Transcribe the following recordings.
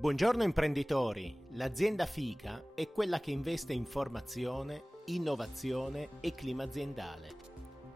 Buongiorno imprenditori, l'azienda FICA è quella che investe in formazione, innovazione e clima aziendale.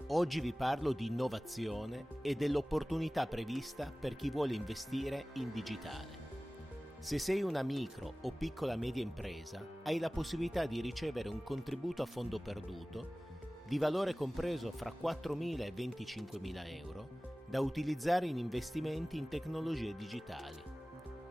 Oggi vi parlo di innovazione e dell'opportunità prevista per chi vuole investire in digitale. Se sei una micro o piccola media impresa, hai la possibilità di ricevere un contributo a fondo perduto di valore compreso fra 4.000 e 25.000 euro da utilizzare in investimenti in tecnologie digitali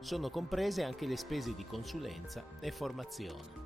sono comprese anche le spese di consulenza e formazione.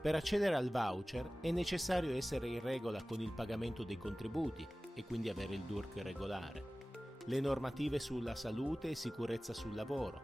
Per accedere al voucher è necessario essere in regola con il pagamento dei contributi e quindi avere il DURC regolare, le normative sulla salute e sicurezza sul lavoro,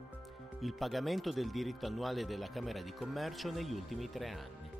il pagamento del diritto annuale della Camera di Commercio negli ultimi tre anni.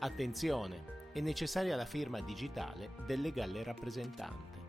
Attenzione, è necessaria la firma digitale del legale rappresentante.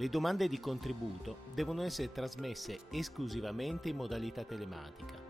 Le domande di contributo devono essere trasmesse esclusivamente in modalità telematica,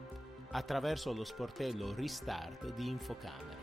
attraverso lo sportello Restart di Infocamere,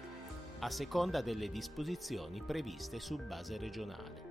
a seconda delle disposizioni previste su base regionale.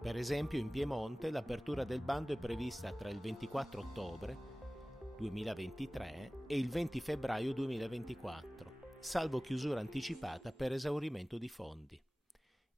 Per esempio in Piemonte l'apertura del bando è prevista tra il 24 ottobre 2023 e il 20 febbraio 2024, salvo chiusura anticipata per esaurimento di fondi.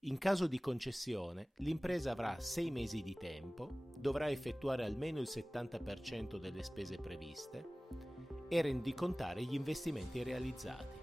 In caso di concessione, l'impresa avrà sei mesi di tempo, dovrà effettuare almeno il 70% delle spese previste e rendicontare gli investimenti realizzati.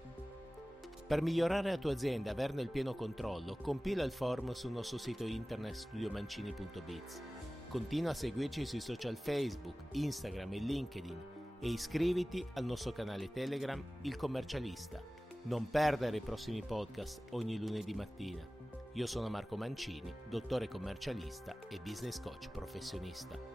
Per migliorare la tua azienda e averne il pieno controllo, compila il form sul nostro sito internet studiomancini.biz. Continua a seguirci sui social Facebook, Instagram e LinkedIn e iscriviti al nostro canale Telegram Il Commercialista. Non perdere i prossimi podcast ogni lunedì mattina. Io sono Marco Mancini, dottore commercialista e business coach professionista.